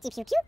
Matty Piu Piu.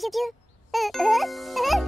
Piu Piu. Uh, uh, uh,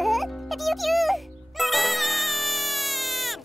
uh, uh Piu Piu. Mom!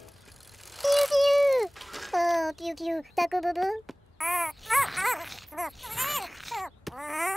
Piu Piu. Oh, Piu Piu. Taco boo boo. Uh, uh, uh, uh, uh, uh, uh.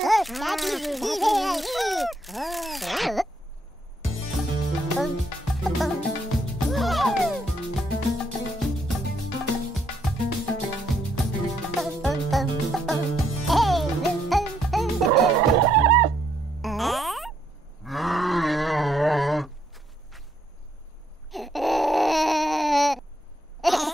Oh,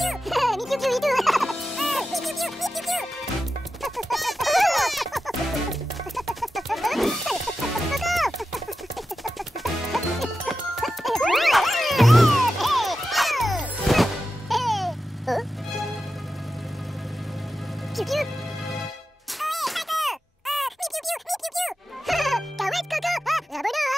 Nih, cuci.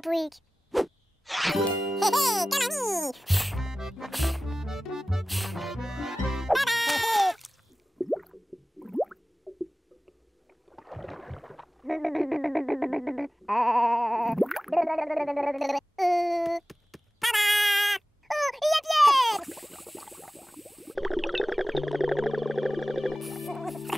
Club Week.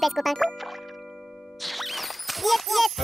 bez kopanku? Jest, jest!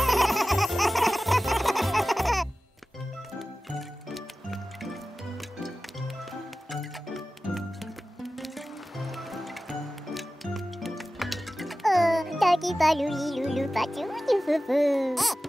o, taki waluli lulu paciu, fu fu.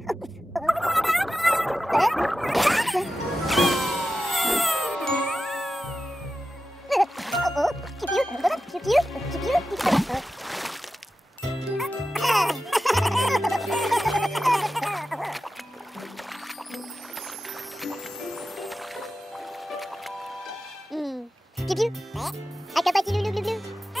Piu Piu. I got like you blue blue blue. Eh?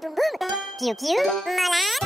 Boom boom, Piu Piu, Malade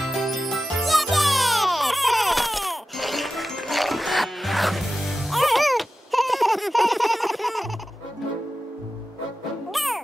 Yeah yeah.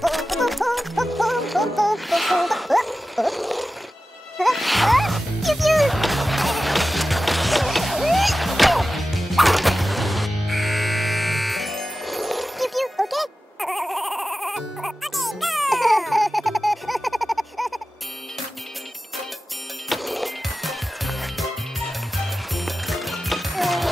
Go.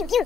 Piou piou.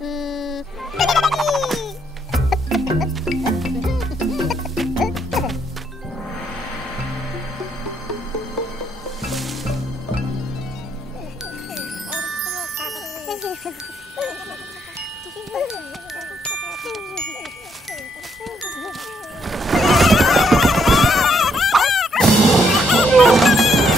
mm.